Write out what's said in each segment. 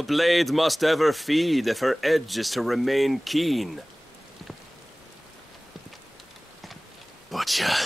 The blade must ever feed if her edge is to remain keen. Butcher.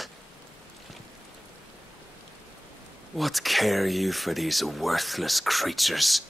What care you for these worthless creatures?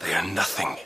They are nothing.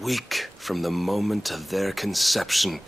Weak from the moment of their conception,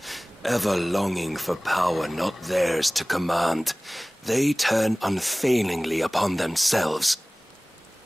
ever longing for power not theirs to command, they turn unfailingly upon themselves.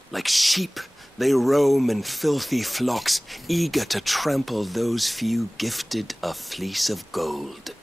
Like sheep, they roam in filthy flocks, eager to trample those few gifted a fleece of gold.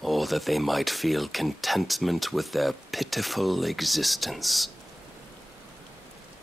Or that they might feel contentment with their pitiful existence.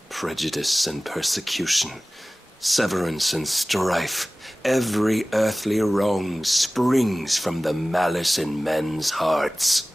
Prejudice and persecution, severance and strife, every earthly wrong springs from the malice in men's hearts.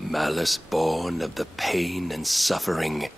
Malice born of the pain and suffering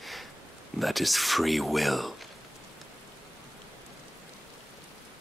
that is free will.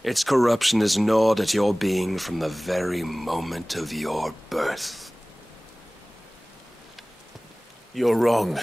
Its corruption is gnawed at your being from the very moment of your birth. You're wrong.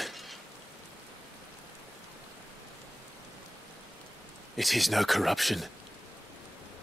It is no corruption.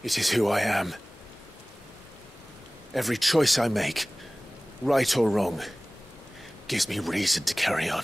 It is who I am. Every choice I make, right or wrong, gives me reason to carry on.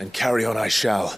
And carry on I shall.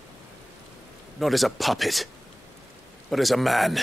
Not as a puppet, but as a man.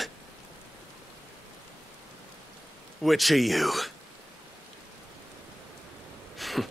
Which are you?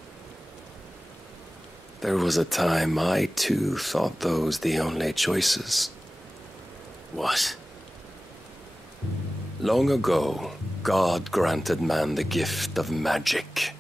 There was a time I too thought those the only choices. What? Long ago, God granted man the gift of magic.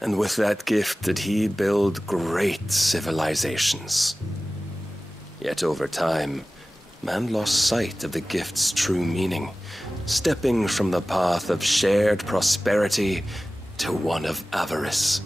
And with that gift did he build great civilizations. Yet over time, man lost sight of the gift's true meaning, stepping from the path of shared prosperity to one of avarice.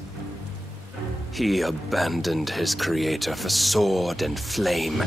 He abandoned his creator for sword and flame,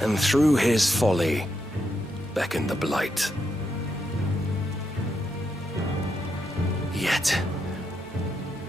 and through his folly, beckoned the blight. Yet,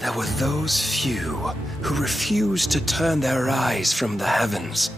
there were those few who refused to turn their eyes from the heavens.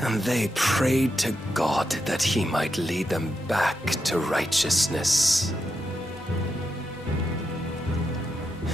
And they prayed to God that he might lead them back to righteousness.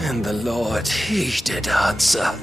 And the Lord, he did answer.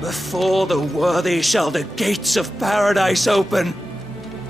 Before the worthy shall the gates of paradise open.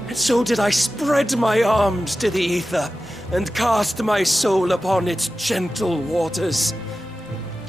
And so did I spread my arms to the ether and cast my soul upon its gentle waters.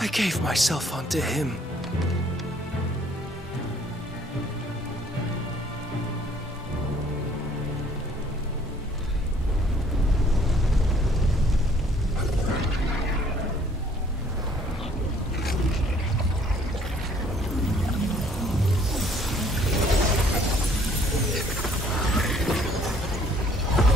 I gave myself unto him.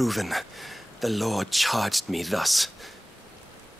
Proven, the Lord charged me thus.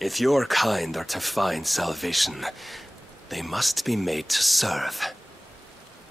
If your kind are to find salvation, they must be made to serve.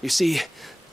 You see,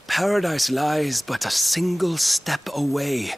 paradise lies but a single step away.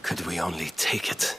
Could we only take it?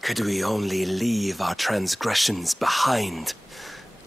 Could we only leave our transgressions behind?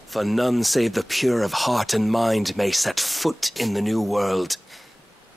For none save the pure of heart and mind may set foot in the new world.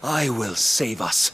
I will save us.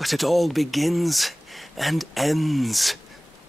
But it all begins and ends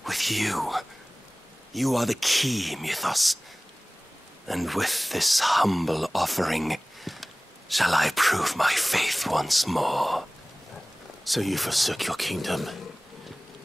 with you. You are the key, Mythos. And with this humble offering, shall I prove my faith once more. So you forsook your kingdom.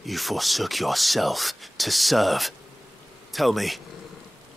You forsook yourself to serve. Tell me,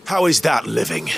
how is that living?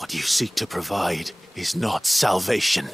What you seek to provide is not salvation.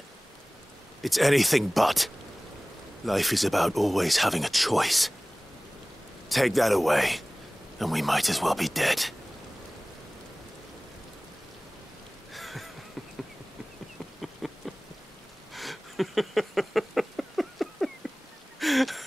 It's anything but. Life is about always having a choice. Take that away, and we might as well be dead.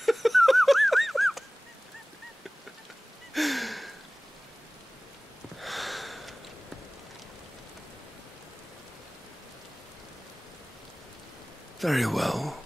Very well.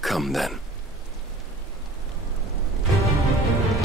Come then.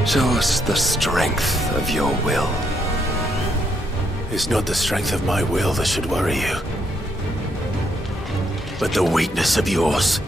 Show us the strength of your will. It's not the strength of my will that should worry you, but the weakness of yours.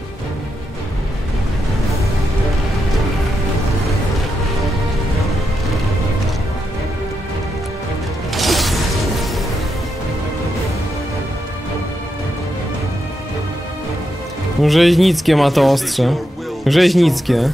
Rzeźnickie ma to ostrze. Rzeźnickie.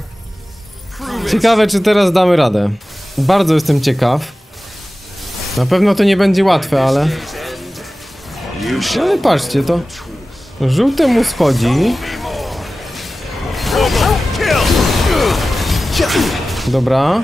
Ciekawe, czy teraz damy radę. Bardzo jestem ciekaw. Na pewno to nie będzie łatwe, ale... Ale patrzcie, to... Żółte mu schodzi. Dobra.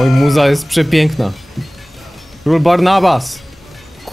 Oj, muza jest przepiękna. Król Barnabas.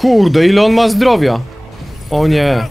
Kurde, ile on ma zdrowia. O nie.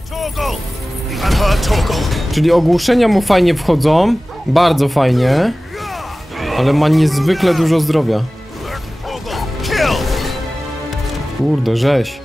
Czyli ogłuszenia mu fajnie wchodzą. Bardzo fajnie. Ale ma niezwykle dużo zdrowia. Kurde, rzeź.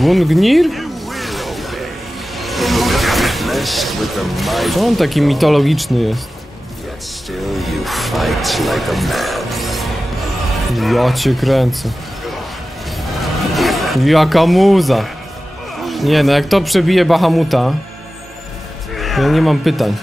Gungnir? Co on taki mitologiczny jest? Ja cię kręcę. Jaka muza. Nie no, jak to przebije Bahamuta. Ja nie mam pytań.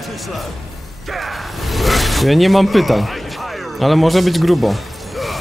Ja nie mam pytań. Ale może być grubo.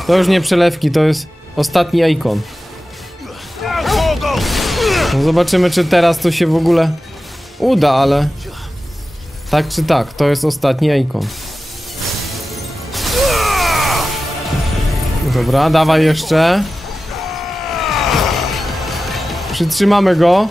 To już nie przelewki, to jest ostatni ikon. No zobaczymy, czy teraz to się w ogóle uda, ale... Tak czy tak, to jest ostatni ikon. Dobra, dawaj jeszcze. Przytrzymamy go.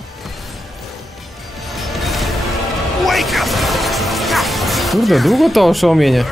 Kurde, długo to oszołomienie.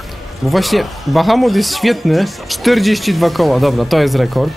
Bo właśnie Bahamut jest świetny. 42 koła, dobra, to jest rekord.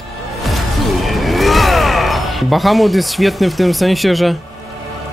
Bahamut jest świetny w tym sensie, że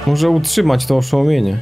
może utrzymać to oszołomienie.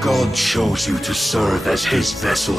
God chose you to serve as his vessel,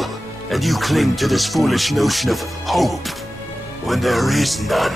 and you cling to this foolish notion of hope when there is none.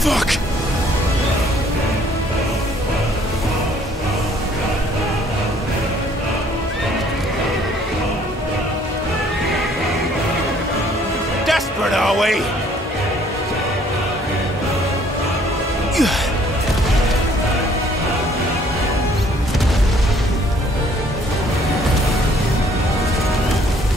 Fuck!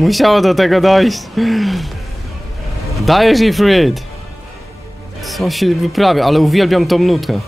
Musiało do tego dojść. Dajesz i Freed. Co się wyprawia, ale uwielbiam tą nutkę.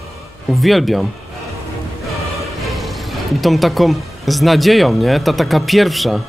Uwielbiam. I tą taką z nadzieją, nie? Ta taka pierwsza.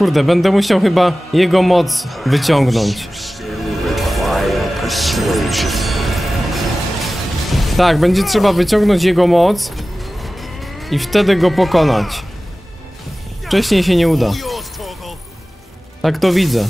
Kurde, będę musiał chyba jego moc wyciągnąć. Tak, będzie trzeba wyciągnąć jego moc i wtedy go pokonać. Wcześniej się nie uda. Tak to widzę.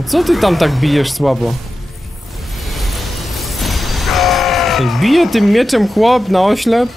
A co ty tam tak bijesz słabo? Bije tym mieczem chłop na oślep?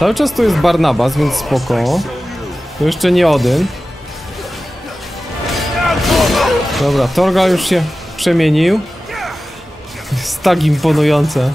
Cały czas to jest Barnabas, więc spoko. To jeszcze nie Odyn. Dobra, Torgal już się przemienił. Jest tak imponujące.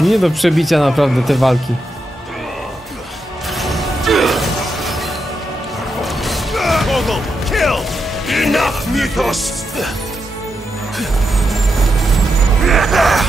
Nie do przebicia naprawdę te walki.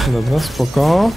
Dobra, spoko.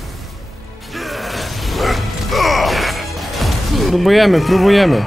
Próbujemy, próbujemy.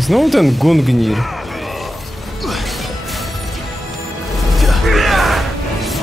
Znowu ten Gungnir.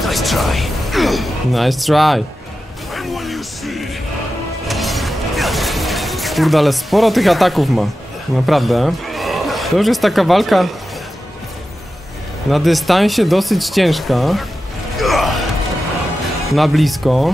Nice try. Nice try. Kurde, ale sporo tych ataków ma. Naprawdę. To już jest taka walka na dystansie dosyć ciężka. Na blisko.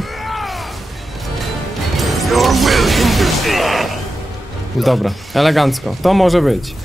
Dobra, elegancko. To może być.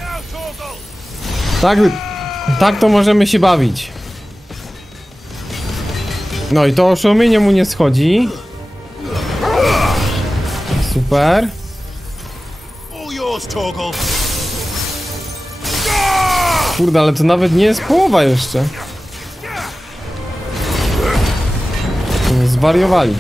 Tak, tak to możemy się bawić. No i to oszołomienie mu nie schodzi. Super. Kurde, ale to nawet nie jest połowa jeszcze. Zwariowali.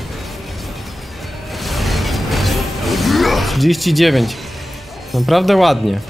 39. Naprawdę ładnie.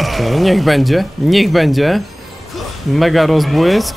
Okej, niech będzie, niech będzie. Mega rozbłysk.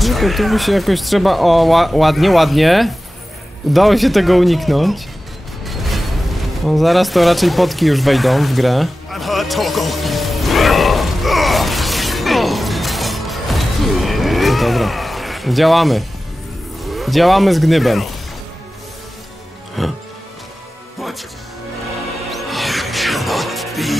Tylko tu by się jakoś trzeba... O, ła, ładnie, ładnie. Udało się tego uniknąć. No zaraz to raczej potki już wejdą w grę. Dobra. Działamy. Działamy z gnybem.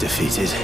Defeated.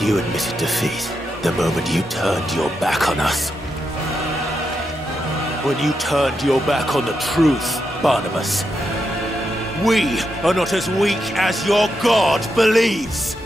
You admitted defeat the moment you turned your back on us. When you turned your back on the truth, Barnabas. We are not as weak as your God believes.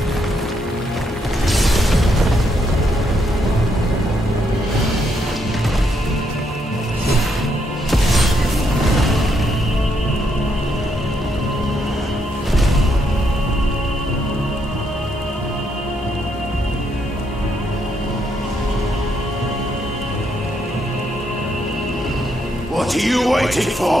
Waiting for?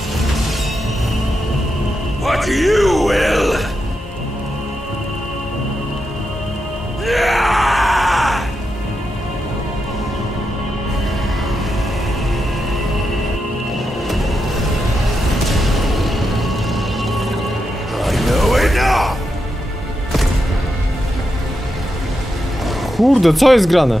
Kurde, co jest grane?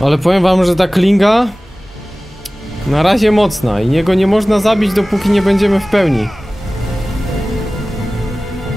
Ale powiem wam, że ta klinga na razie mocna i niego nie można zabić dopóki nie będziemy w pełni.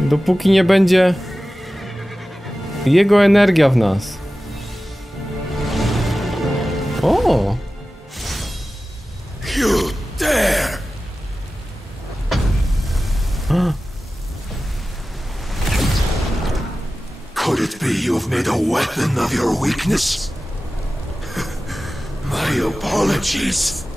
Dopóki nie będzie jego energia w nas. O!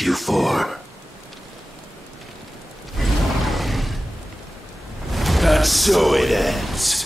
You for. And so it ends.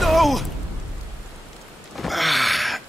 No!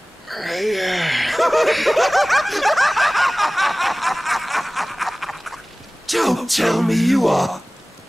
Don't tell me you are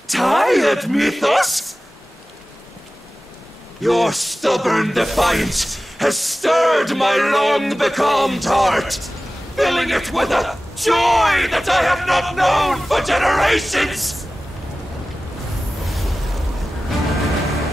tired, Mythos! Your stubborn defiance has stirred my long becalmed heart, filling it with a joy that I have not known for generations!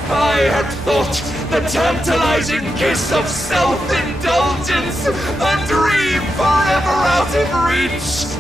I had thought the tantalizing kiss of self-indulgence a dream forever out of reach.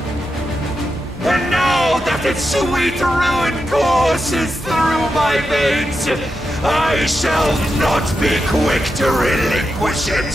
And now that its sweet ruin courses through my veins, I shall not be quick to relinquish it.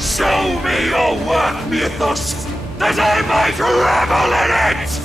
Show me your work, that I might revel in it!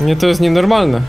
Nie, to jest nienormalne.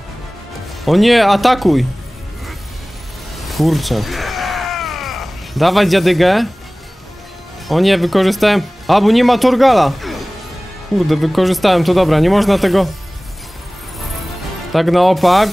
O nie, atakuj! Kurczę. Dawaj dziadygę. O nie, wykorzystałem... A, bo nie ma Torgala! Kurde, wykorzystałem, to dobra, nie można tego... Tak na opak.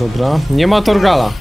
Dobra, nie ma Torgala.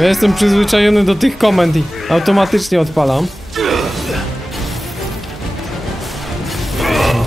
Ja jestem przyzwyczajony do tych komend i automatycznie odpalam.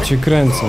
Cię kręcę.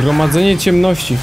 Gromadzenie ciemności.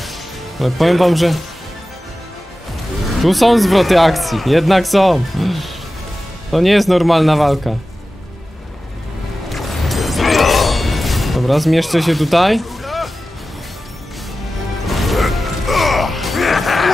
Ale powiem wam, że... Tu są zwroty akcji. Jednak są. To nie jest normalna walka. Dobra, zmieszczę się tutaj.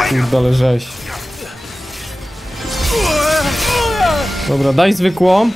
Kurde, rzeź. Dobra, daj zwykłą.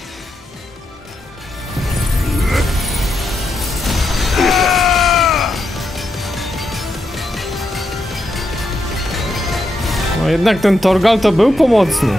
No jednak ten Torgal to był pomocny.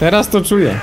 Teraz to czuję.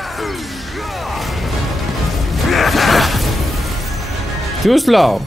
Too slow.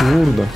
Kurde.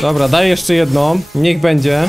Dobra, daj jeszcze jedną. Niech będzie.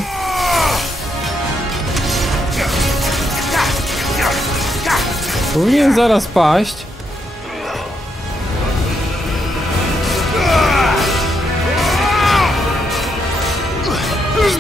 Powinien zaraz paść.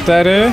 4.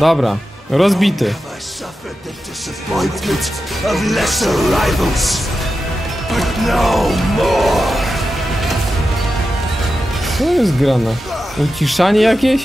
Dobra, rozbity. Co jest grane? Uciszanie jakieś?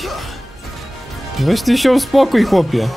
Weź ty się uspokój, chłopie.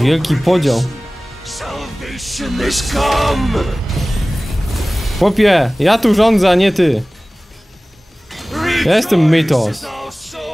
Wielki podział. Chłopie, ja tu rządzę, a nie ty. Ja jestem Mythos.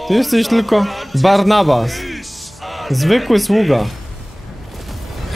Ty jesteś tylko Barnabas. Zwykły sługa.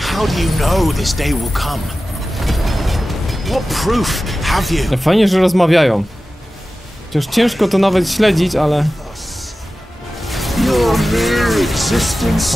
How do you know this day will come? What proof have you? Fajnie, że rozmawiają. Chociaż ciężko to nawet śledzić, ale...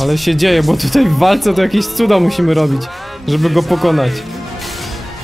Ale się dzieje, bo tutaj w walce to jakieś cuda musimy robić, żeby go pokonać.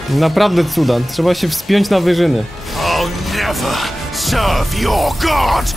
Naprawdę cuda. Trzeba się wspiąć na wyżyny. I'll never serve your god!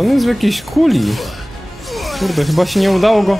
On jest w jakiejś kuli. Kurde, chyba się nie udało go.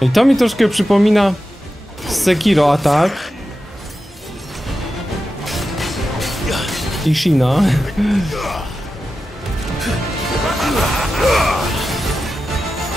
I to mi troszkę przypomina Sekiro atak. Ishina.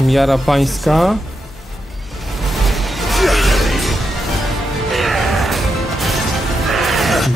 Miara pańska.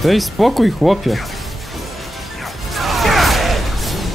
Daj spokój, chłopie.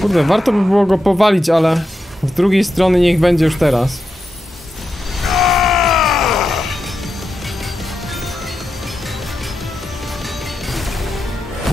Kurde, warto by było go powalić, ale z drugiej strony niech będzie już teraz.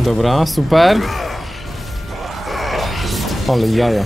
Dobra, super. Ale jaja.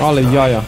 Ale jaja.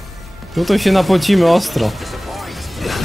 Tu to się napocimy ostro.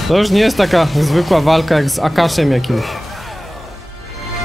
To już nie jest taka zwykła walka jak z Akaszem jakimś.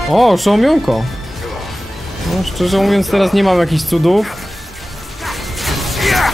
O, szomiąko. No, szczerze mówiąc teraz nie mam jakichś cudów.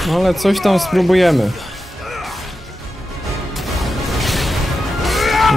No, ale coś tam spróbujemy.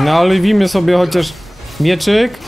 Nalewimy sobie chociaż mieczyk.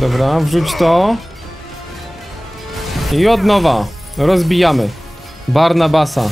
Dobra, wrzuć to. I od nowa. Rozbijamy. Barnabasa.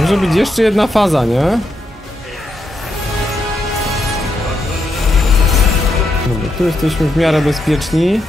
Może być jeszcze jedna faza, nie? Tu jesteśmy w miarę bezpieczni.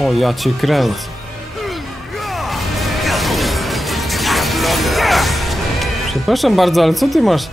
O, ja cię kręcę. Przepraszam bardzo, ale co ty masz?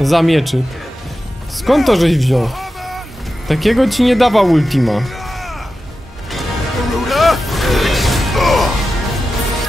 Za mieczyk. Skąd to żeś wziął? Takiego ci nie dawał Ultima.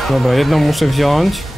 Dobra, jedną muszę wziąć.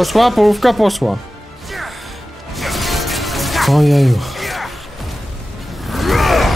Poszła, połówka poszła. Ojeju.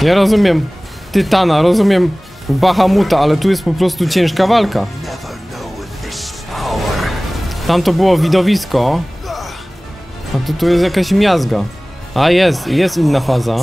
Ja rozumiem Tytana, rozumiem Bahamuta, ale tu jest po prostu ciężka walka. Tam to było widowisko. A tu, tu jest jakaś miazga. A jest, jest inna faza.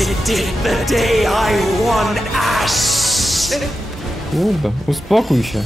It did the day I won Ash. Kurde, uspokój się.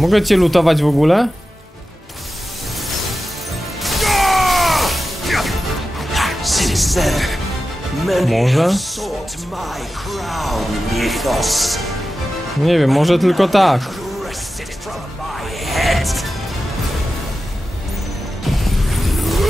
Mogę cię lutować w ogóle? Może? Nie wiem, może tylko tak.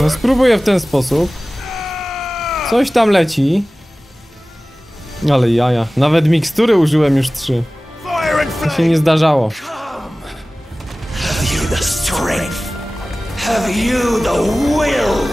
No spróbuję w ten sposób. Coś tam leci. Ale jaja. Nawet mikstury użyłem już trzy. To się nie zdarzało. The the?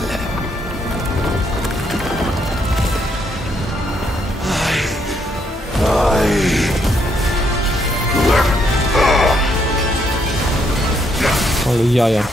Ale jaja.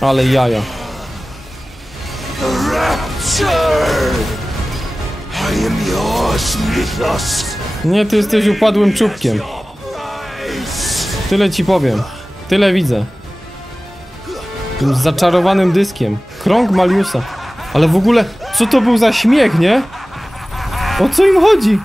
Ale jaja. Rapture! Nie, ty jesteś upadłym czubkiem. Tyle ci powiem. Tyle widzę. Tym zaczarowanym dyskiem. Krąg Maliusa. Ale w ogóle, co to był za śmiech, nie? O co im chodzi?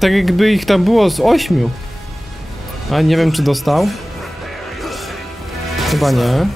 Tak jakby ich tam było z ośmiu. A nie wiem, czy dostał. Chyba nie.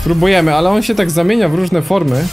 Spróbujemy, ale on się tak zamienia w różne formy.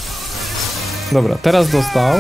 Dobra, teraz dostał.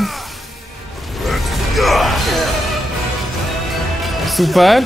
Super.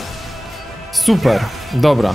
Super. Dobra.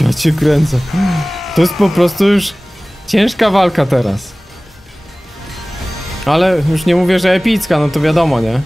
Ja cię kręcę. To jest po prostu już ciężka walka teraz. Ale już nie mówię, że epicka, no to wiadomo, nie?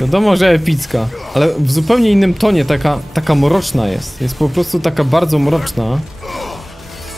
Wiadomo, że epicka, ale w zupełnie innym tonie, taka, taka mroczna jest. Jest po prostu taka bardzo mroczna.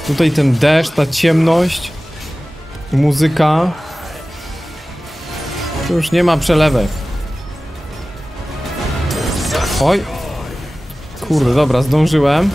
Tutaj ten deszcz, ta ciemność, muzyka. Tu już nie ma przelewek. Oj. Kurde, dobra, zdążyłem.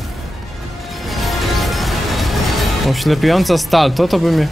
Oślepiająca stal, to to by mnie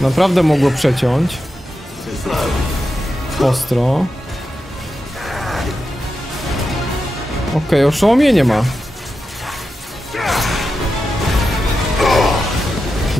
naprawdę mogło przeciąć. Ostro. Okej, oszołomienie ma.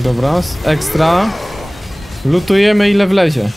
Dobra, ekstra. Lutujemy ile wlezie.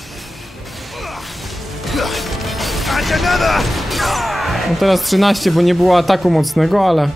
No teraz 13, bo nie było ataku mocnego, ale...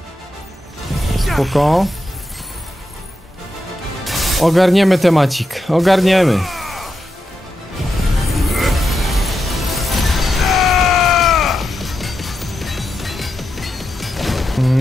Spoko. Ogarniemy temacik. Ogarniemy.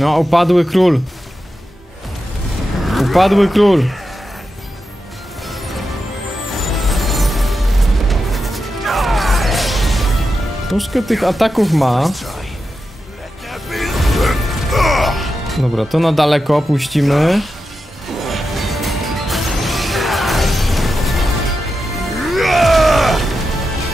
No, upadły król. Upadły król. Troszkę tych ataków ma. Dobra, to na daleko opuścimy.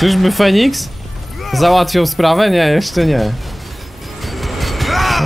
Czyżby Feniks załatwił sprawę? Nie, jeszcze nie.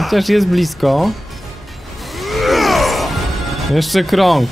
Chociaż jest blisko. Jeszcze krąg.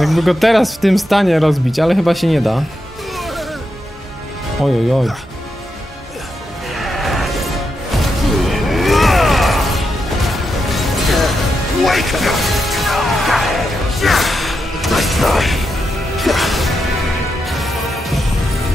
Jakby go teraz w tym stanie rozbić, ale chyba się nie da. Oj, oj, oj.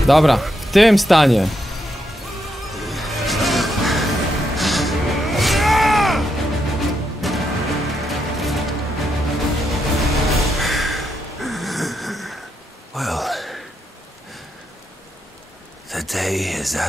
Dobra, w tym stanie.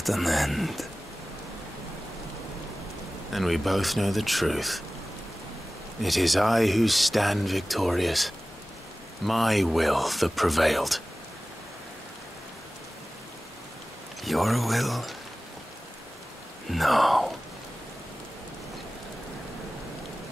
At an end. And we both know the truth. It is I who stand victorious. My will that prevailed. Your will? No.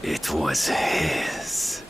It was his.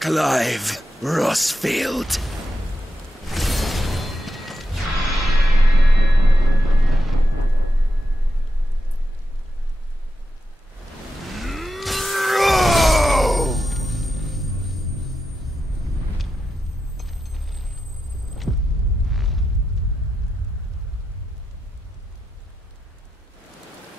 Clive Rossfield.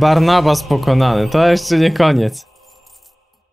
Barnabas pokonany. To jeszcze nie koniec.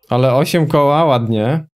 Ale 8 koła, ładnie.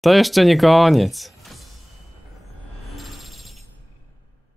To jeszcze nie koniec.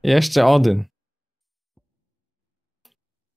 Jeszcze Odyn.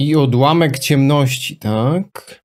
I odłamek ciemności, tak?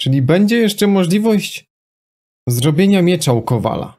Czyli będzie jeszcze możliwość zrobienia miecza u Kowala.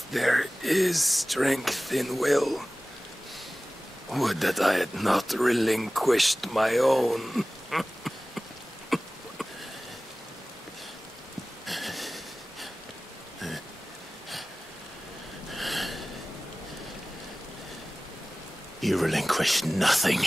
There is strength in will. Would that I had not relinquished my own. You relinquished nothing.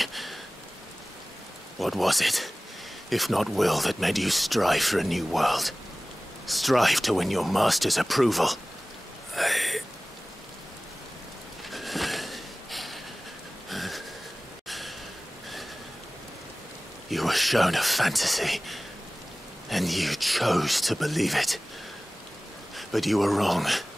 What was it, if not will, that made you strive for a new world? Strive to win your master's approval. You were shown a fantasy, and you chose to believe it. But you were wrong.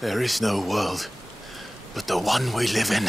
There is no world but the one we live in.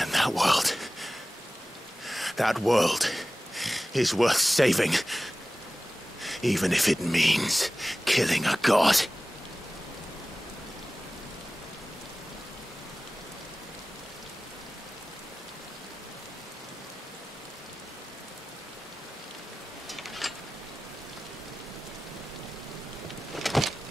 And that world, that world is worth saving. Even if it means killing a god.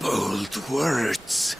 Bold words.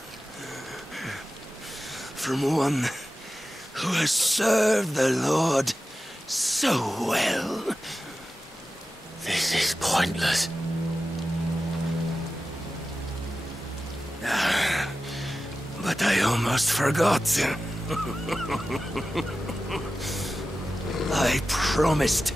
From one who has served the Lord so well. This is pointless. But I almost forgot. I promised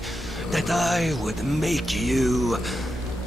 that I would make you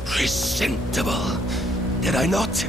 presentable. Did I not?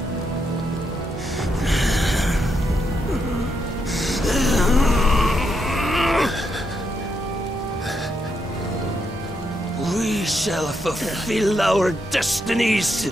We shall fulfill our destinies.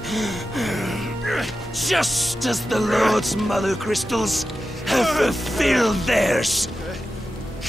Just as the Lord's Mother Crystals have fulfilled theirs.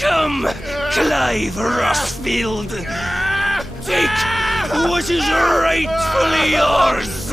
Come, Clive Rossfield. Take what is rightfully yours.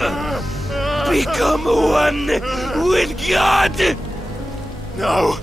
become one with God! No!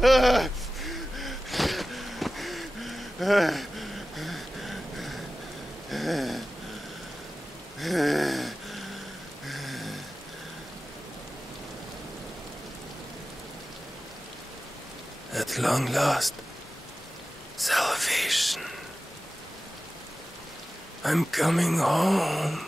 At long last, salvation. I'm coming home.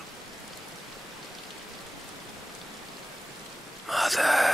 Mother.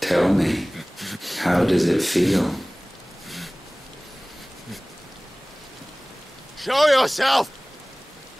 Tell me, how does it feel? Show yourself!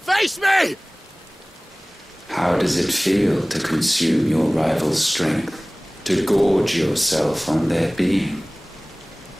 Face me! How does it feel to consume your rival's strength? To gorge yourself on their being?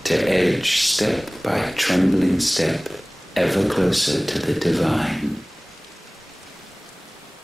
To edge step by trembling step ever closer to the divine?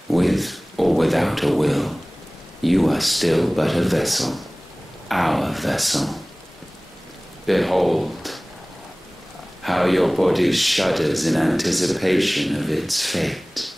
With or without a will, you are still but a vessel, our vessel. Behold, how your body shudders in anticipation of its fate.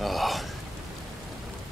Ah,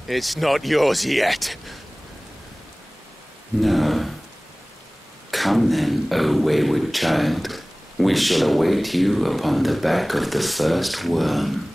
it's not yours yet. No. Come then, O wayward child. We shall await you upon the back of the first worm.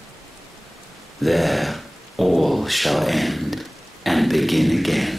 There all shall end and begin again.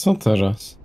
Co teraz?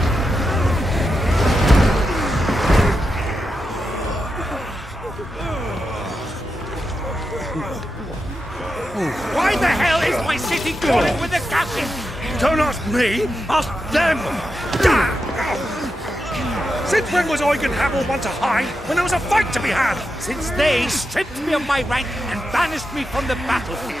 Was Eugen Hamel to hide when there was a fight to be had? Since they stripped me of my rank and banished me from the battlefield.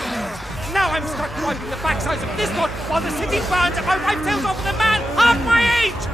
Now I'm stuck wiping the backsides of this lot while the city burns and my wife tails off with a man half my age!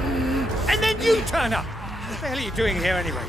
And then you turn up! What the hell are you doing here anyway?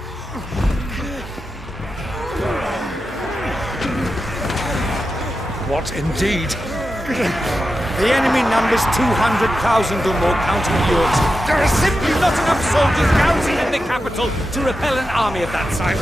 What indeed? The enemy numbers 200,000 or more counting yours. There are simply not enough soldiers garrisoned in the capital to repel an army of that size.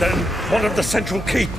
Then what of the central keep?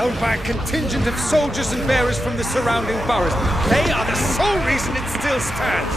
Held by a contingent of soldiers and bearers from the surrounding boroughs. They are the sole reason it still stands.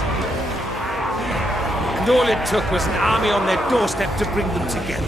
And all it took was an army on their doorstep to bring them together.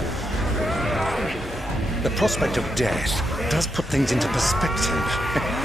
The prospect of death does put things into perspective.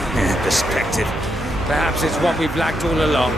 Perspective. Perhaps it's what we've lacked all along.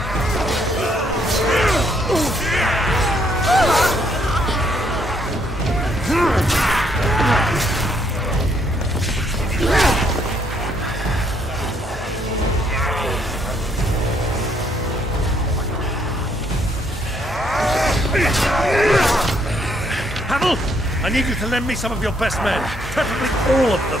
Need you to lend me some of your best men, preferably all of them.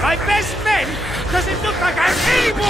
My best men? Does it look like I'm able?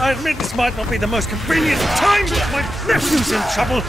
I admit this might not be the most convenient time, but my nephew's in trouble,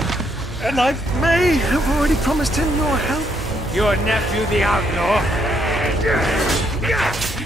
and I may have already promised him your help. Your nephew, the outlaw?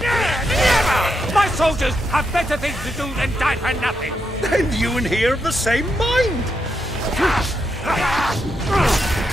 Never! My soldiers have better things to do than die for nothing. Then you and he are of the same mind.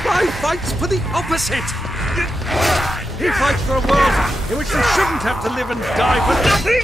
Clive fights for the opposite. He fights for a world in which they shouldn't have to live and die for nothing.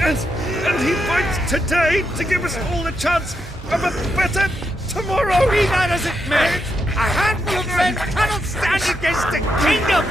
And, and he fights today to give us all a chance of a better tomorrow. Be that as it may, a handful of men cannot stand against a kingdom!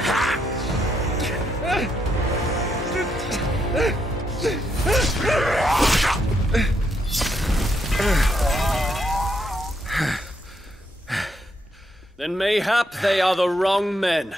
Then mayhap they are the wrong men.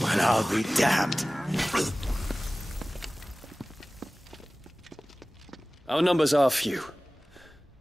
Well, I'll be damned. Our numbers are few,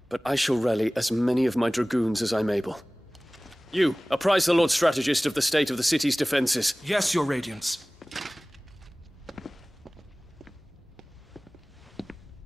but I shall rally as many of my dragoons as I'm able. You, apprise the Lord Strategist of the state of the city's defenses. Yes, Your Radiance.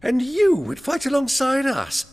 And you would fight alongside us.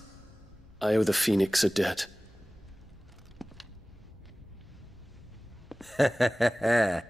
I owe the Phoenix a debt.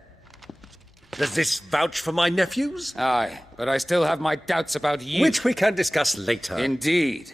Does this vouch for my nephews? Aye, but I still have my doubts about you. Which we can discuss later. Indeed.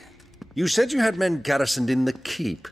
You said you had men garrisoned in the keep.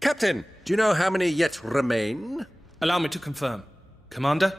Captain, do you know how many yet remain? Allow me to confirm. Commander?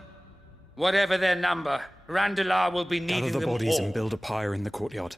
Whatever their number, Randalar will be needing Gather the them bodies all. and build a pyre in the courtyard.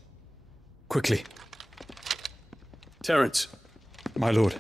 Quickly, Terence, my lord.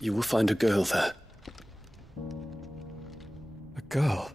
You will find a girl there. A girl.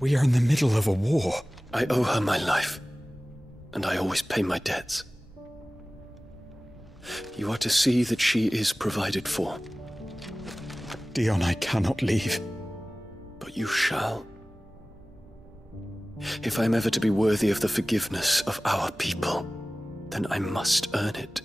We are in the middle of a war. I owe her my life, and I always pay my debts. You are to see that she is provided for, Dion, I cannot leave. but you shall. If I am ever to be worthy of the forgiveness of our people, then I must earn it.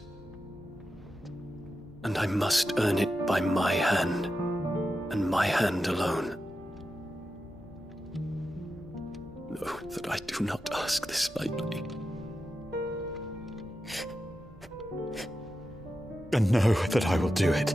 And I must earn it by my hand, and my hand alone. Know that I do not ask this lightly. And know that I will do it.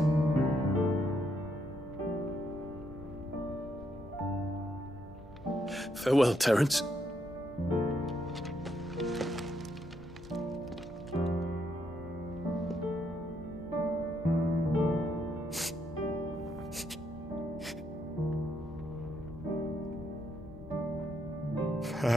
Farewell, Terence.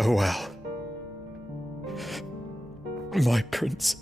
Farewell. My prince.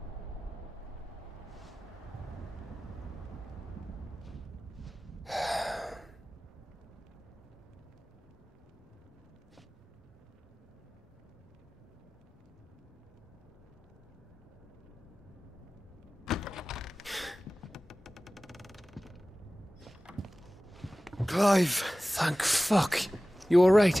Clive, thank fuck. You alright?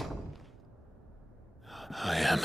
I am.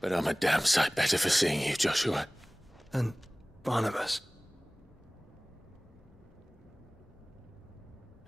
But I'm a damn sight better for seeing you, Joshua. And Barnabas.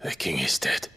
The king is dead.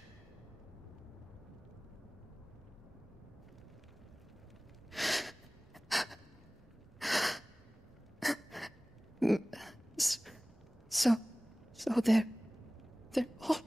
So, so they're, they're all.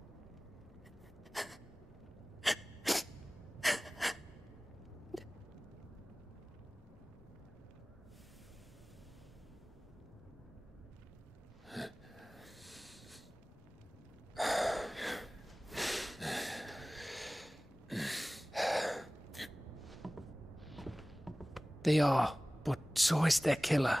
They are, but so is their killer.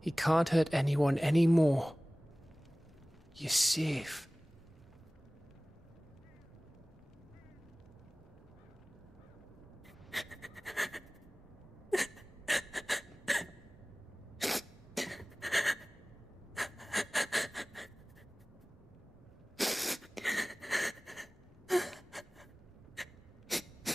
He can't hurt anyone anymore. You're safe.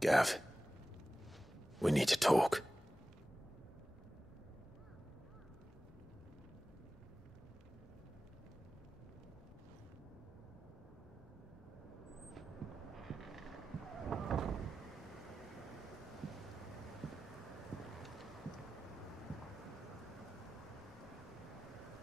Gav, we need to talk.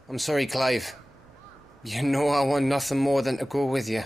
I'm sorry, Clive. You know I want nothing more than to go with you.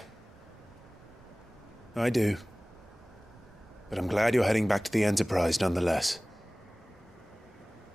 I do. But I'm glad you're heading back to the Enterprise nonetheless.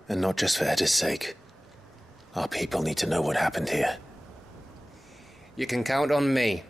And not just for Edda's sake. Our people need to know what happened here, You can count on me.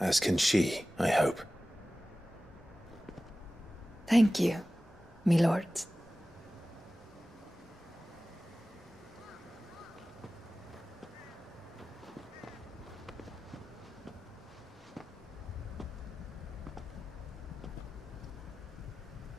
as can she, I hope. Thank you, my milord.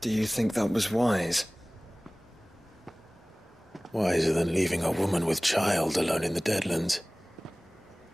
Do you think that was wise? Wiser than leaving a woman with child alone in the Deadlands.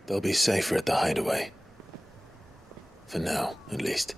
They'll be safer at the hideaway. For now, at least.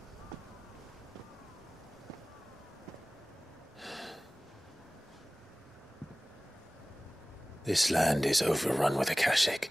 This land is overrun with Akashic.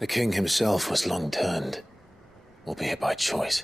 The king himself was long turned, albeit by choice,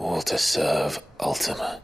all to serve Ultima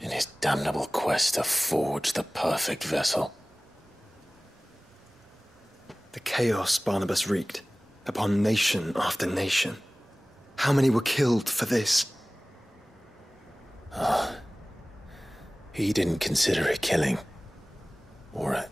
in his damnable quest to forge the perfect vessel. The chaos Barnabas wreaked upon nation after nation. How many were killed for this? Ah. He didn't consider it killing. Or a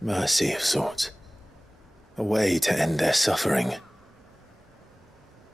mercy of sorts. A way to end their suffering.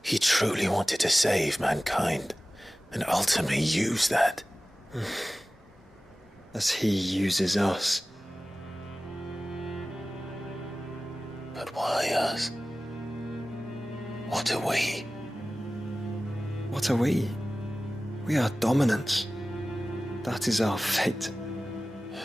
He truly wanted to save mankind, and ultimately use that. As he uses us. But why us? What are we? What are we? We are dominants. That is our fate.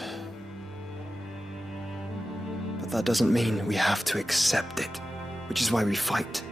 But that doesn't mean we have to accept it, which is why we fight.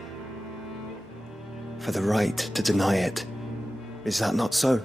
For the right to deny it. Is that not so?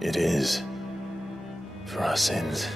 It is. For our sins.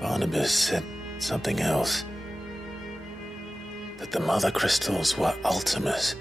Barnabas said something else. That the mother crystals were Ultimas.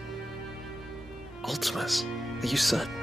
Ultimus? Are you certain?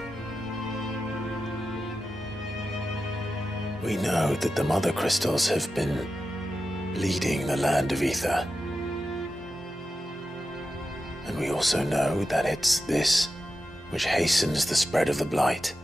We know that the mother crystals have been leading the land of ether. And we also know that it's this which hastens the spread of the blight.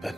But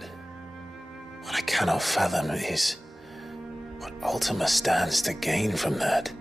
what I cannot fathom is what Ultima stands to gain from that.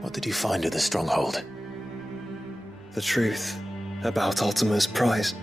What did you find at the stronghold? The truth about Ultima's prize.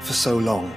For so long,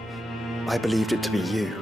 I believed it to be you,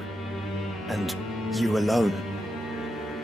and you alone.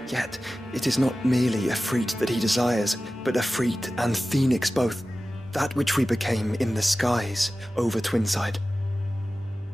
Yet, it is not merely a freat that he desires, but a freat and phoenix both. That which we became in the skies over Twinside.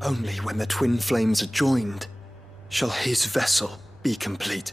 Only when the twin flames are joined shall his vessel be complete.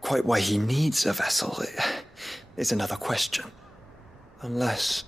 Quite why he needs a vessel is another question. Unless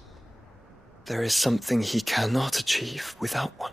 there is something he cannot achieve without one.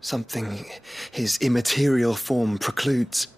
Something his immaterial form precludes.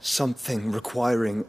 Something requiring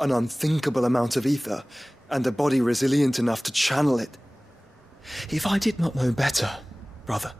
an unthinkable amount of ether and a body resilient enough to channel it. If I did not know better, brother,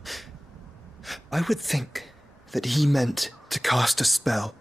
I would think that he meant to cast a spell.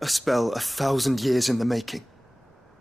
A spell a thousand years in the making.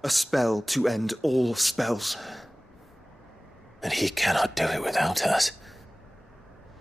A spell to end all spells. And he cannot do it without us.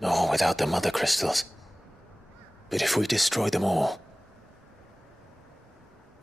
Nor without the Mother Crystals. But if we destroy them all,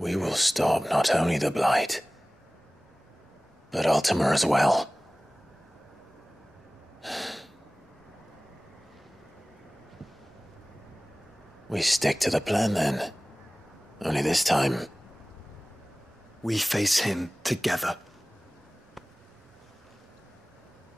we will stop not only the Blight, but Ultima as well. We stick to the plan then. Only this time, We face him together.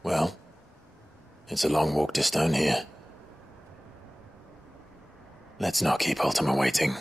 Well, it's a long walk to Stone here. Let's not keep Ultima waiting.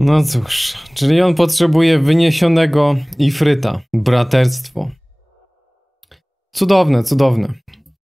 No cóż, czyli on potrzebuje wyniesionego Ifryta, braterstwo. Cudowne, cudowne.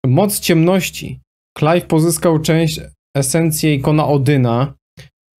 Moc ciemności. Clive pozyskał część esencji ikona Odyna.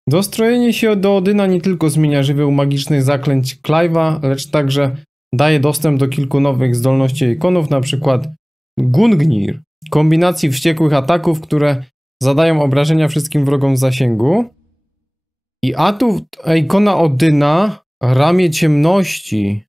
Dostrojenie się do Odyna nie tylko zmienia żywioł magicznych zaklęć Clive'a, lecz także daje dostęp do kilku nowych zdolności ikonów, przykład Gungnir, kombinacji wściekłych ataków, które zadają obrażenia wszystkim wrogom w zasięgu. I atów ikona Odyna, ramię ciemności.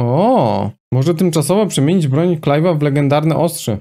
O, może tymczasowo przemienić broń Clive'a w legendarne ostrze.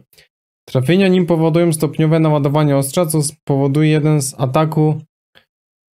Trafienia nim powodują stopniowe naładowanie ostrza, co spowoduje jeden z ataku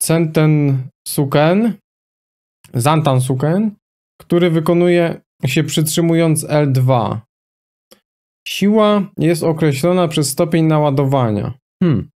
Centen Suken, Zantan Suken, który wykonuje się przytrzymując L2. Siła jest określona przez stopień naładowania. Hmm.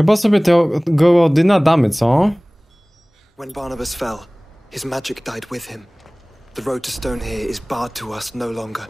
Chyba sobie tego Odyna damy, co? When Barnabas fell, his magic died with him. The road to Stone here is barred to us no longer.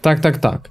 Tak, tak, tak.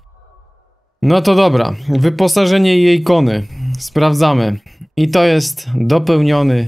No to dobra. Wyposażenie jej ikony. Sprawdzamy. I to jest dopełniony.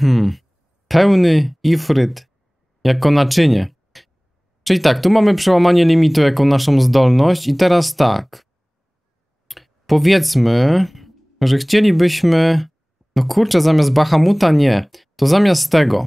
Hmm. Pełny ifryt jako naczynie. Czyli tak, tu mamy przełamanie limitu jako naszą zdolność. I teraz tak. Powiedzmy, że chcielibyśmy. No kurczę, zamiast Bahamuta nie. To zamiast tego.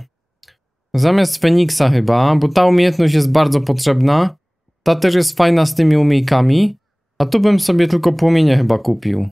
Zamiast Feniksa chyba, bo ta umiejętność jest bardzo potrzebna. Ta też jest fajna z tymi umiejkami. A tu bym sobie tylko płomienie chyba kupił.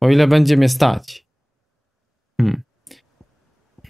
O ile będzie mnie stać. Hmm.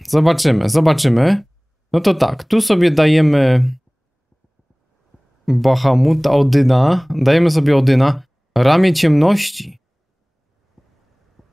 Zobaczymy, zobaczymy. No to tak, tu sobie dajemy Bahamuta, Odyna. Dajemy sobie Odyna. Ramię ciemności.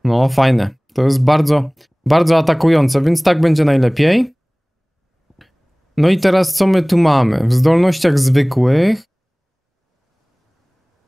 No, fajne. To jest bardzo, bardzo atakujące, więc tak będzie najlepiej. No i teraz co my tu mamy? W zdolnościach zwykłych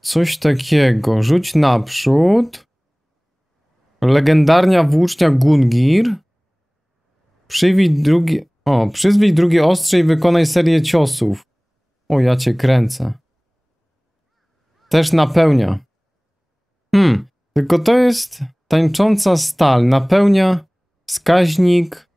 coś takiego. Rzuć naprzód. Legendarnia włócznia Gungir. Przywij drugi... O, przyzwij drugie ostrze i wykonaj serię ciosów. O, ja cię kręcę. Też napełnia. Hmm, tylko to jest tańcząca stal. Napełnia wskaźnik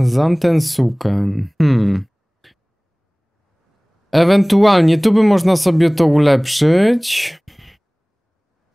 Zantensuken. Hmm. Ewentualnie tu by można sobie to ulepszyć.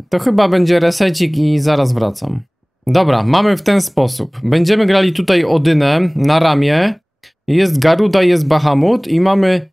To chyba będzie resecik i zaraz wracam. Dobra, mamy w ten sposób. Będziemy grali tutaj Odynem na ramię. Jest Garuda, jest Bahamut i mamy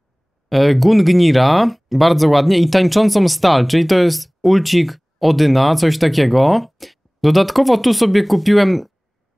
e, Gungnira, bardzo ładnie, i tańczącą stal, czyli to jest ulcik Odyna, coś takiego. Dodatkowo tu sobie kupiłem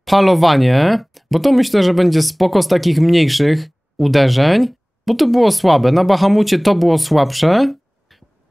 palowanie, bo to myślę, że będzie spoko z takich mniejszych uderzeń, bo to było słabe. Na Bahamucie to było słabsze.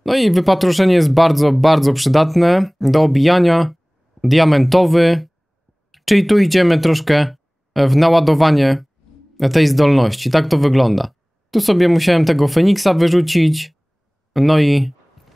No i wypatroszenie jest bardzo, bardzo przydatne do obijania. Diamentowy. Czyli tu idziemy troszkę w naładowanie tej zdolności. Tak to wygląda. Tu sobie musiałem tego Feniksa wyrzucić. No i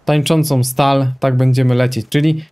tańczącą stal. Tak będziemy lecieć. Czyli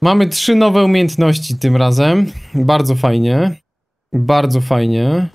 mamy trzy nowe umiejętności tym razem. Bardzo fajnie. Bardzo fajnie.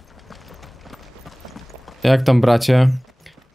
Jak tam bracie?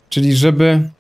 Czyli żeby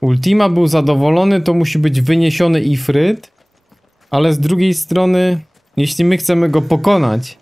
Ultima był zadowolony, to musi być wyniesiony Ifryt. Ale z drugiej strony, jeśli my chcemy go pokonać,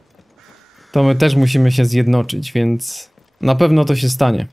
to my też musimy się zjednoczyć, więc na pewno to się stanie.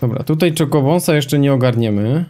Dobra, tutaj Czokobonsa jeszcze nie ogarniemy.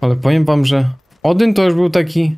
Ale powiem wam, że Odyn to już był taki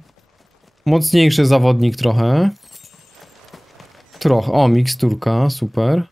mocniejszy zawodnik trochę. Trochę. O, miksturka, super.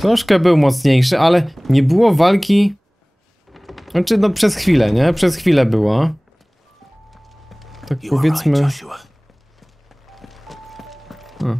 Troszkę był mocniejszy, ale nie było walki... Znaczy, no przez chwilę, nie? Przez chwilę była. Tak powiedzmy... A.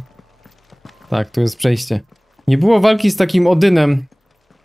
Tak, tu jest przejście. Nie było walki z takim Odynem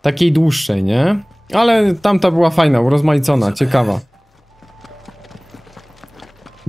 takiej dłuższej, nie? Ale tamta była fajna, urozmaicona, ciekawa.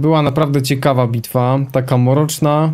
Była naprawdę ciekawa bitwa, taka mroczna.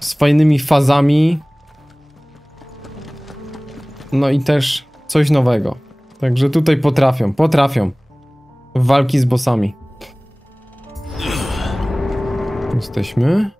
Z fajnymi fazami. No i też coś nowego. Także tutaj potrafią, potrafią. Walki z bossami. Jesteśmy.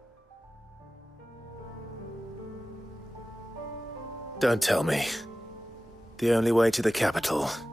Don't tell me. The only way to the capital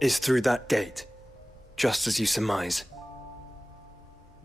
Is through that gate, just as you surmise.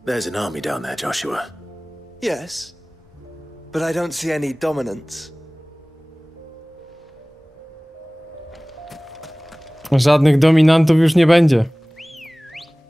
There's an army down there, Joshua. Yes, but I don't see any dominance. Żadnych dominantów już nie będzie.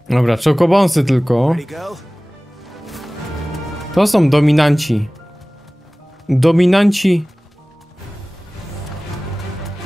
Dobra, czokobonsy tylko. To są dominanci. Dominanci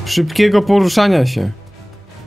szybkiego poruszania się.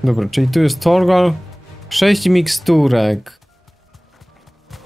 Dobra, czyli tu jest Torgal. 6 miksturek.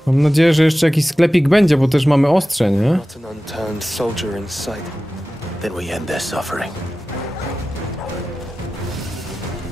Mam nadzieję, że jeszcze jakiś sklepik będzie, bo też mamy ostrze, nie?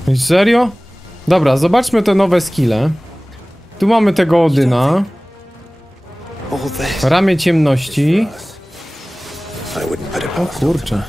Ej, Serio? Dobra, zobaczmy te nowe skille. Tu mamy tego Odyna. Ramię ciemności. I O kurczę.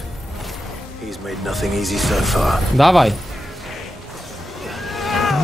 Dawaj.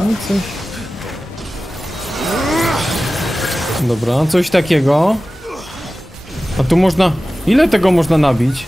No coś. Dobra, coś takiego. A tu można... Ile tego można nabić?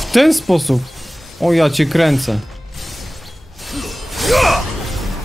W ten sposób. O, ja cię kręcę.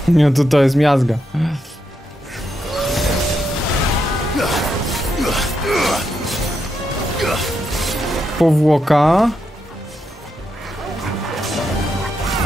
Nie, to to jest miazga. Powłoka.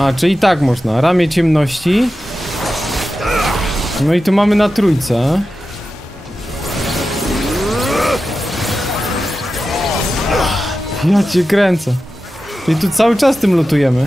A, czyli tak można. Ramię ciemności. No i tu mamy na trójce. Ja cię kręcę. Czyli tu cały czas tym lutujemy.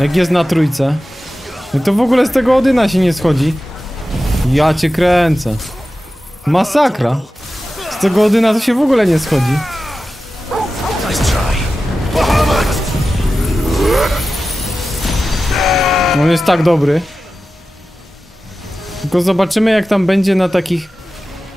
Jak jest na trójce. No to w ogóle z tego Odyna się nie schodzi. Ja cię kręcę. Masakra. Z tego Odyna to się w ogóle nie schodzi. On jest tak dobry. Tylko zobaczymy jak tam będzie na takich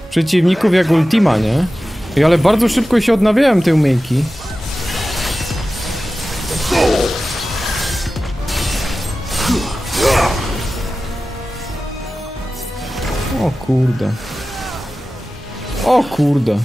przeciwników jak Ultima, nie? Ej, ale bardzo szybko się odnawiałem te umiejki. O kurde. O kurde.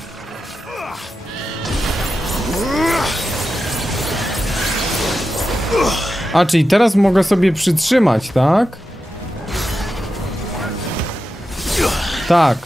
A, czyli teraz mogę sobie przytrzymać, tak? Tak.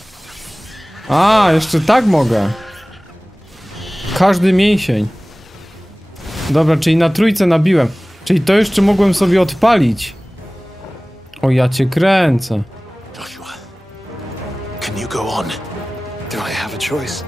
A, jeszcze tak mogę. Każdy mięsień. Dobra, czyli na trójce nabiłem. Czyli to jeszcze mogłem sobie odpalić. O, ja cię kręcę. Joshua, can you go on? Do I have a choice?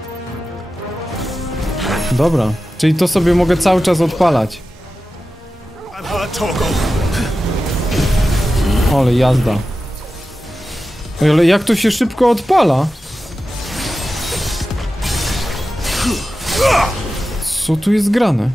Dobra, czyli to sobie mogę cały czas odpalać. Ale jazda. Ale jak to się szybko odpala? Co tu jest grane?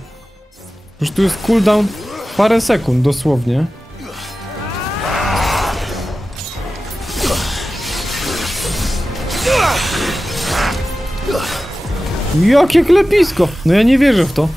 Już tu jest cooldown parę sekund dosłownie. Jakie klepisko! No ja nie wierzę w to.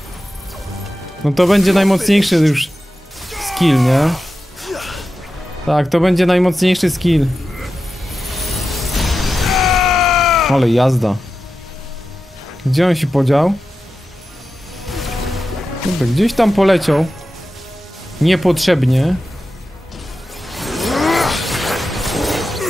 No to będzie najmocniejszy już skill, nie? Tak, to będzie najmocniejszy skill. Ale jazda. Gdzie on się podział? Kurde, gdzieś tam poleciał. Niepotrzebnie.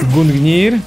Gungnir.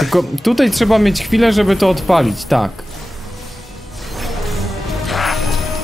Tylko tutaj trzeba mieć chwilę, żeby to odpalić, tak.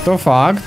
To fakt.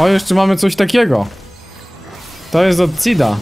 O, jeszcze mamy coś takiego. To jest od Cida.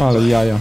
Ale jaja.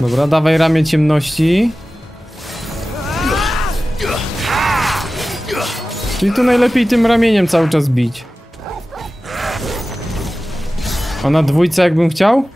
Dobra, dawaj ramię ciemności. Czyli tu najlepiej tym ramieniem cały czas bić. A na dwójce jakbym chciał?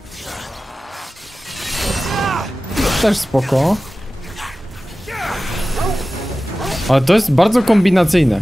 Też spoko. Ale to jest bardzo kombinacyjne.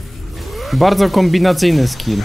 Bardzo kombinacyjny skill.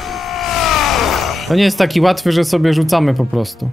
To nie jest taki łatwy, że sobie rzucamy po prostu.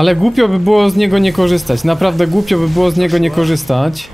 Ale głupio by było z niego nie korzystać. Naprawdę głupio by było z niego nie korzystać.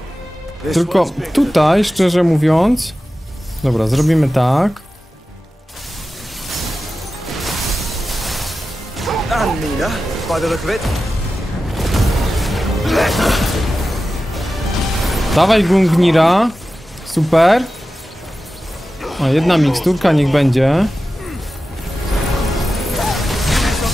Tylko tutaj, szczerze mówiąc... Dobra, zrobimy tak. Dawaj Gungnira. Super. A jedna miksturka niech będzie.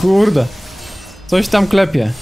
Kurde. Coś tam klepie.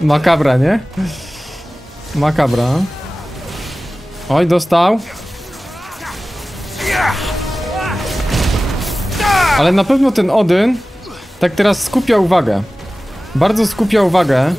Makabra, nie? Makabra. Oj, dostał. Ale na pewno ten Odyn tak teraz skupia uwagę. Bardzo skupia uwagę.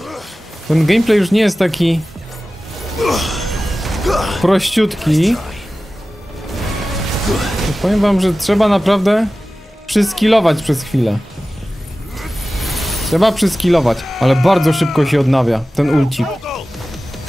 Ten gameplay już nie jest taki prościutki. Powiem wam, że trzeba naprawdę przyskilować przez chwilę. Trzeba przyskilować, ale bardzo szybko się odnawia ten ulcik.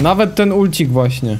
Nawet ten ulcik właśnie.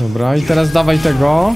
Dobra, i teraz dawaj tego.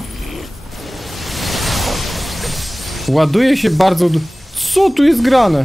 Ładuje się bardzo... Co tu jest grane?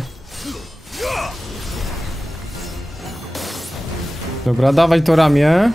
Dobra, dawaj to ramię.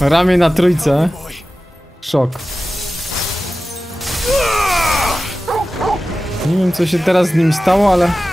Ramię na trójce. Szok. Nie wiem co się teraz z nim stało, ale...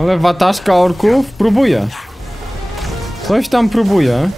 Ale wataszka orków próbuje. Coś tam próbuje.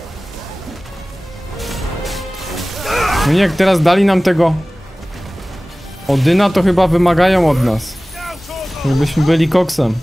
No jak teraz dali nam tego Odyna, to chyba wymagają od nas. Żebyśmy byli koksem.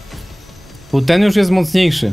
Bo ten już jest mocniejszy.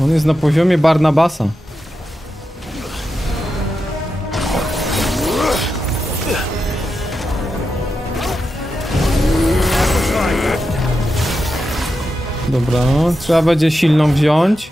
On jest na poziomie Barnabasa. Dobra, trzeba będzie silną wziąć.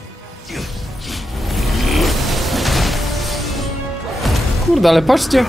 Kurde, ale patrzcie.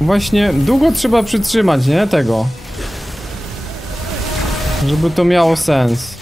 Właśnie długo trzeba przytrzymać, nie? Tego. Żeby to miało sens.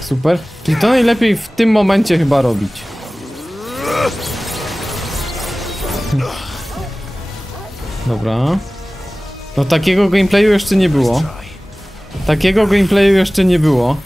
Super. Czyli to najlepiej w tym momencie chyba robić. Dobra. No takiego gameplayu jeszcze nie było. Takiego gameplayu jeszcze nie było.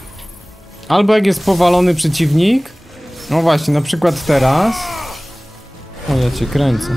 Albo jak jest powalony przeciwnik. No właśnie, na przykład teraz. O, ja cię kręcę.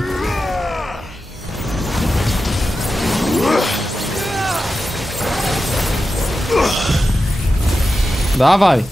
Dawaj!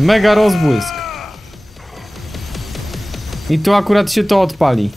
Mega rozbłysk. I tu akurat się to odpali.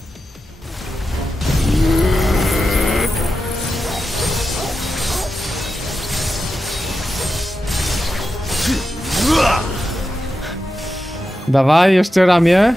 Dawaj, jeszcze ramię.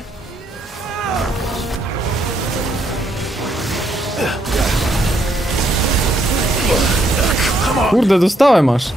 Kurde, dostałem aż.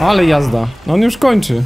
Ale jazda. No on już kończy.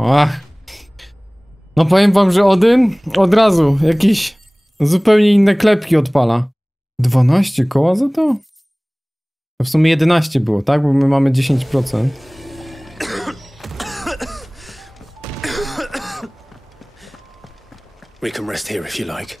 Ach. No powiem wam, że Odyn od razu jakieś zupełnie inne klepki odpala. 12 koła za to? W sumie 11 było, tak? Bo my mamy 10%. We can rest here if you like.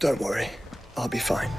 Don't worry, I'll be fine.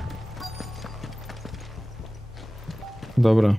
Dobra.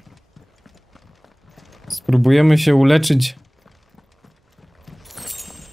Spróbujemy się uleczyć.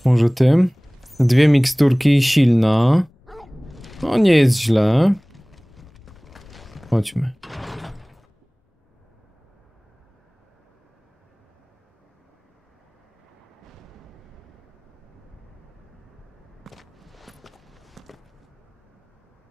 Może tym. Dwie miksturki, silna. No nie jest źle. Chodźmy.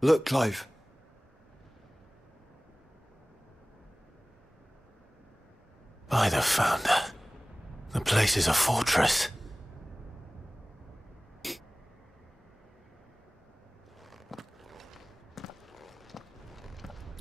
Look, Clive. By the founder. The place is a fortress.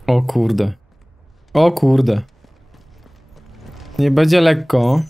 O kurde. O kurde. Nie będzie lekko.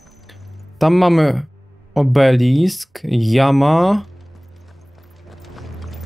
Tam mamy obelisk, jama.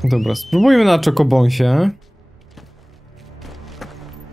Dobra, spróbujmy na czokobonsie.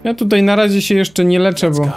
Ja tutaj na razie się jeszcze nie leczę, bo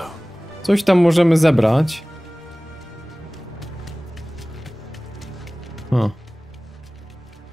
coś tam możemy zebrać. O.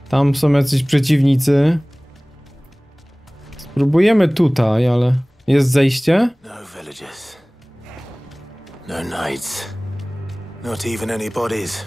Tam są jacyś przeciwnicy. Spróbujemy tutaj, ale... Jest zejście? No villages. No knights. Not even any bodies.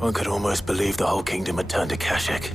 One could almost believe the whole kingdom had turned to Kashek.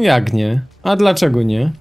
Jak nie? A dlaczego nie?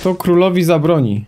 Kto królowi zabroni?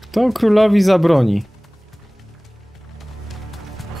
Kto królowi zabroni?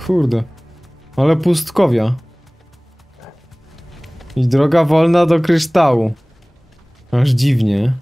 Kurde. Ale pustkowia. I droga wolna do kryształu. Aż dziwnie.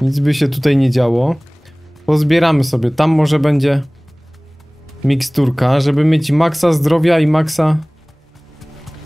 Nic by się tutaj nie działo. Pozbieramy sobie. Tam może będzie miksturka, żeby mieć maksa zdrowia i maksa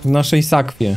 w naszej sakwie.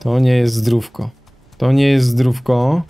To nie jest zdrówko. To nie jest zdrówko.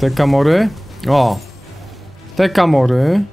Te kamory? O! Te kamory.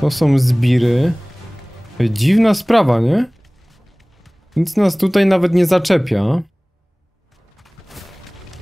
To są zbiry. Dziwna sprawa, nie? Nic nas tutaj nawet nie zaczepia.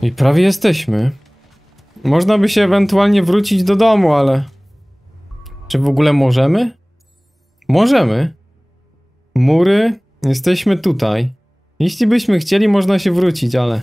I prawie jesteśmy. Można by się ewentualnie wrócić do domu, ale... Czy w ogóle możemy? Możemy. Mury. Jesteśmy tutaj. Jeśli byśmy chcieli, można się wrócić, ale...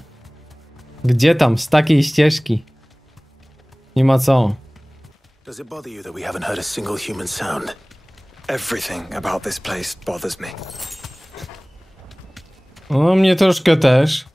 Gdzie tam? Z takiej ścieżki. Nie ma co. Does it bother you that we haven't heard a single human sound? Everything about this place bothers me. No, mnie troszkę też.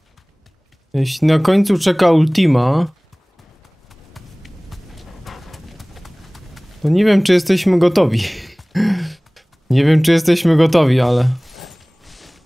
Jeśli na końcu czeka Ultima... To nie wiem, czy jesteśmy gotowi. nie wiem, czy jesteśmy gotowi, ale...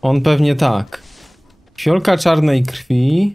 On pewnie tak. Fiolka czarnej krwi.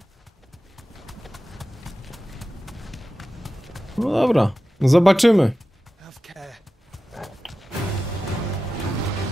No dobra, zobaczymy.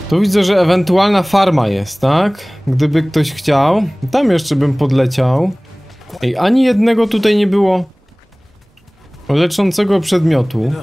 Tu widzę, że ewentualna farma jest, tak? Gdyby ktoś chciał. Tam jeszcze bym podleciał. Ej, ani jednego tutaj nie było leczącego przedmiotu.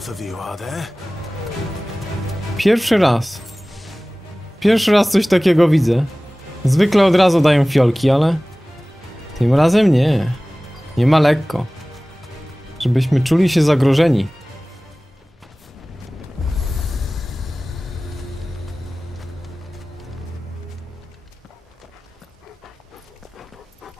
Pierwszy raz. Pierwszy raz coś takiego widzę. Zwykle od razu dają fiolki, ale... Tym razem nie. Nie ma lekko. Żebyśmy czuli się zagrożeni.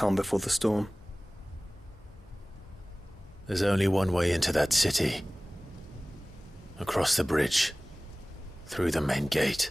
Calm before the storm. There's only one way into that city. Across the bridge. Through the main gate.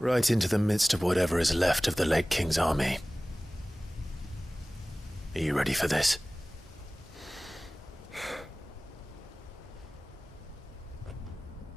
Right into the midst of whatever is left of the late King's army. Are you ready for this?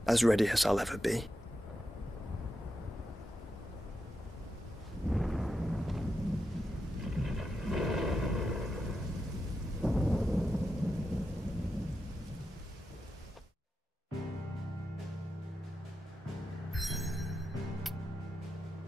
As ready as I'll ever be.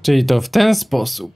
Czyli to w ten sposób.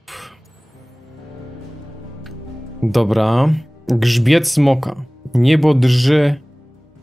Dobra. Grzbiet smoka. Niebo drży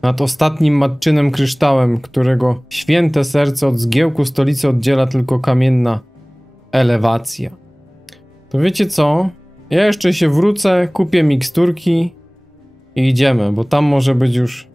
nad ostatnim matczynem kryształem, którego święte serce od zgiełku stolicy oddziela tylko kamienna elewacja. To wiecie co? Ja jeszcze się wrócę, kupię miksturki i idziemy, bo tam może być już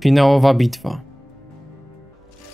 finałowa bitwa.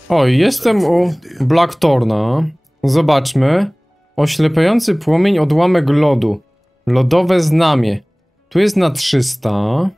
Oj, jestem u Blacktorna. Zobaczmy. Oślepiający płomień, odłamek lodu. Lodowe znamie. Tu jest na 300.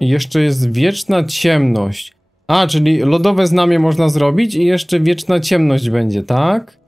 I jeszcze jest wieczna ciemność. A, czyli lodowe znamie można zrobić i jeszcze wieczna ciemność będzie, tak?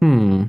Hmm.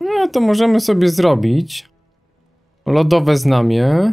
No to możemy sobie zrobić. Lodowe znamie.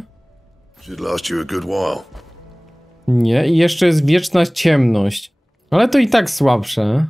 Nie, i jeszcze jest wieczna ciemność. Ale to i tak słabsze.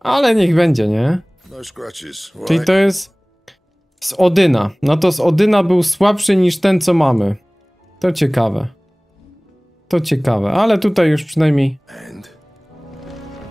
Ale niech będzie, nie? No Czyli to jest z Odyna. No to z Odyna był słabszy niż ten, co mamy. To ciekawe. To ciekawe, ale tutaj już przynajmniej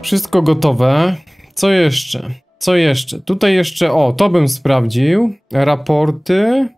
wszystko gotowe. Co jeszcze? Co jeszcze? Tutaj jeszcze, o, to bym sprawdził. Raporty.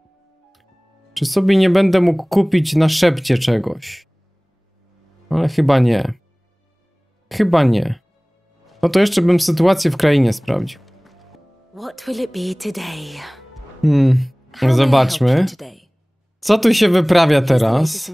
Czy sobie nie będę mógł kupić na szepcie czegoś? Ale chyba nie. Chyba nie. No to jeszcze bym sytuację w krainie sprawdził. Hmm, zobaczmy. Co tu się wyprawia teraz?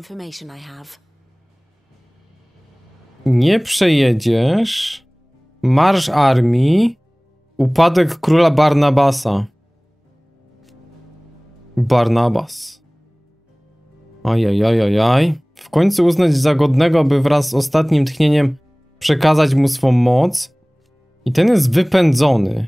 Nie przejedziesz. Marsz armii. Upadek króla Barnabasa. Barnabas. Ajajajajaj. W końcu uznać za godnego, by wraz z ostatnim tchnieniem przekazać mu swą moc. I ten jest wypędzony.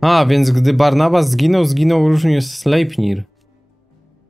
A, więc gdy Barnabas zginął, zginął również Sleipnir.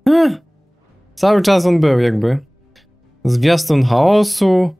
Eh, cały czas on był jakby. Zwiastun chaosu.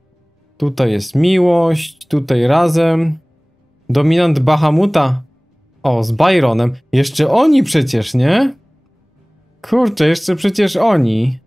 Tutaj jest miłość. Tutaj razem. Dominant Bahamuta. O, z Byronem. Jeszcze oni przecież, nie? Kurczę, jeszcze przecież oni.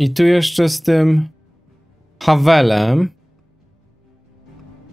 I tu jeszcze z tym Havelem.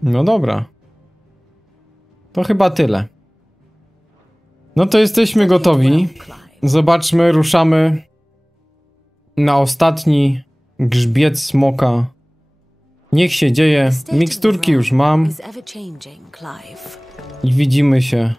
No dobra. To chyba tyle. No to jesteśmy gotowi. Zobaczmy, ruszamy na ostatni grzbiet smoka. Niech się dzieje. Miksturki już mam i widzimy się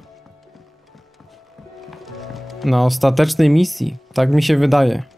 na ostatecznej misji. Tak mi się wydaje.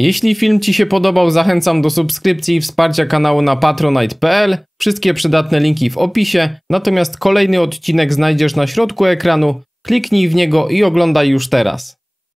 Jeśli film Ci się podobał, zachęcam do subskrypcji i wsparcia kanału na patronite.pl. Wszystkie przydatne linki w opisie. Natomiast kolejny odcinek znajdziesz na środku ekranu. Kliknij w niego i oglądaj już teraz.